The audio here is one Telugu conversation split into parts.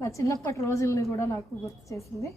నా చిన్నప్పటి రోజుల్ని కూడా నాకు గుర్తు చేసింది.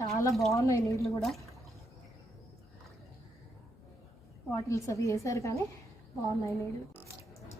చాలా బాగున్నాయి నీళ్ళు కూడా. బాటిల్స్ అవి వేశారు కానీ బాగున్నాయి నీళ్ళు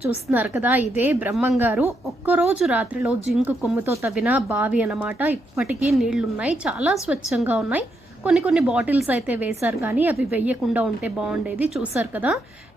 చూస్తున్నారు కదా ఇదే బ్రహ్మంగారు ఒక్కరోజు రాత్రిలో జింక్ కొమ్ముతో తవ్విన బావి అన్నమాట. ఇప్పటికీ నీళ్ళున్నాయి చాలా స్వచ్ఛంగా ఉన్నాయి. కొన్ని కొన్ని బాటిల్స్ అయితే వేశారు కానీ అవి వేయకుండా ఉంటే బాగుండేది. చూసారు కదా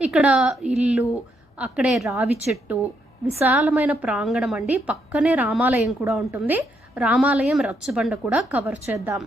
ఇక్కడ ఇల్లు అక్కడే రావి చెట్టు విశాలమైన ప్రాంగణం అండి. పక్కనే రామాలయం కూడా ఉంటుంది. రామాలయం రచ్చబండ కూడా కవర్ చేద్దాం.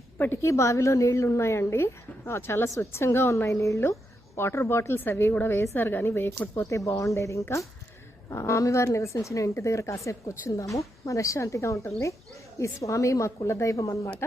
ఇప్పటికీ బావిలో నీళ్ళు ఉన్నాయండి. చాలా స్వచ్ఛంగా ఉన్నాయి నీళ్ళు. వాటర్ బాటిల్స్ అవి కూడా వేశారు కానీ వేయకపోతే బాగుండేది ఇంకా. స్వామివారు నివసించిన ఇంటి దగ్గర కాసేపు కూర్చుందాము మనశ్శాంతిగా ఉంటుంది. ఈ స్వామి మా కులదైవం అనమాట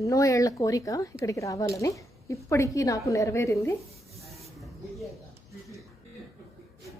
ఎన్నో ఏళ్ళ కోరిక ఇక్కడికి రావాలని ఇప్పటికీ నాకు నెరవేరింది.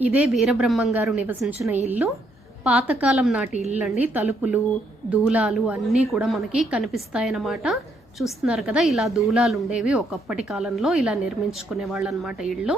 ఇదే వీరబ్రహ్మం గారు నివసించిన ఇల్లు. పాతకాలం నాటి ఇల్లు అండి తలుపులు దూలాలు అన్నీ కూడా మనకి కనిపిస్తాయన్నమాట. చూస్తున్నారు కదా ఇలా దూలాలు ఉండేవి ఒకప్పటి కాలంలో ఇలా నిర్మించుకునే వాళ్ళు అనమాట ఇళ్ళు.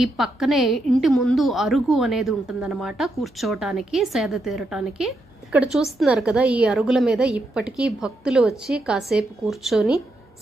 ఈ పక్కనే ఇంటి ముందు అరుగు అనేది ఉంటుందన్నమాట కూర్చోవటానికి సేద తీరటానికి. ఇక్కడ చూస్తున్నారు కదా ఈ అరుగుల మీద ఇప్పటికీ భక్తులు వచ్చి కాసేపు కూర్చొని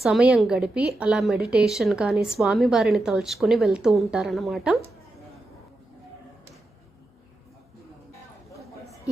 సమయం గడిపి అలా మెడిటేషన్ కానీ స్వామివారిని తలుచుకుని వెళ్తూ ఉంటారన్నమాట.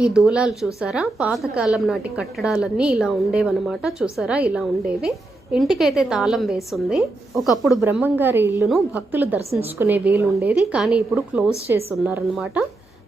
ఈ దూలాలు చూసారా? పాతకాలం నాటి కట్టడాలన్నీ ఇలా ఉండేవన్నమాట. చూసారా? ఇలా ఉండేవి. ఇంటికైతే తాళం వేసింది. ఒకప్పుడు బ్రహ్మంగారి ఇల్లును భక్తులు దర్శించుకునే వీలు ఉండేది కానీ ఇప్పుడు క్లోజ్ చేసి ఉన్నారనమాట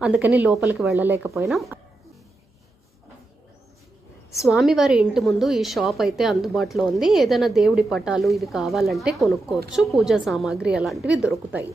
అందుకని లోపలికి వెళ్ళలేకపోయినాం. స్వామివారి ఇంటి ముందు ఈ షాప్ అయితే అందుబాటులో ఉంది. ఏదైనా దేవుడి పటాలు ఇవి కావాలంటే కొనుక్కోవచ్చు. పూజా సామాగ్రి అలాంటివి దొరుకుతాయి.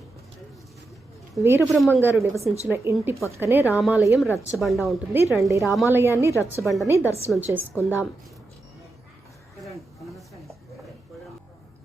వీరబ్రహ్మం గారు నివసించిన ఇంటి పక్కనే రామాలయం రచ్చబండ ఉంటుంది. రండి రామాలయాన్ని రచ్చబండని దర్శనం చేసుకుందాం.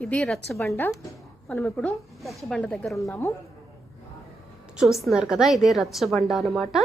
ఇది రచ్చబండ. మనం ఇప్పుడు రచ్చబండ దగ్గర ఉన్నాము. చూస్తున్నారు కదా ఇదే రచ్చబండ అనమాట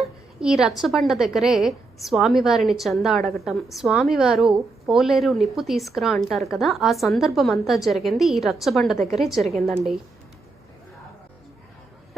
ఈ రచ్చబండ దగ్గరే స్వామివారిని చందా అడగటం. స్వామివారు పోలేరు నిప్పు తీసుకురా అంటారు కదా ఆ సందర్భం అంతా జరిగింది. ఈ రచ్చబండ దగ్గరే జరిగిందండి.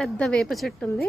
పెద్ద వేప చెట్టు ఉంది.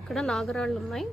ఇక్కడ నాగరాళ్ళు ఉన్నాయి.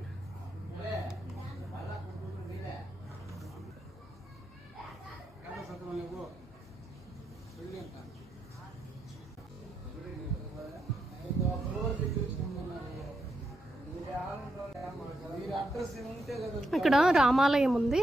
ఇక్కడ రామాలయం ఉంది.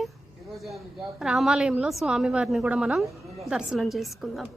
రామాలయంలో స్వామివారిని కూడా మనం దర్శనం చేసుకుందాం.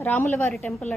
రాములవారి టెంపుల్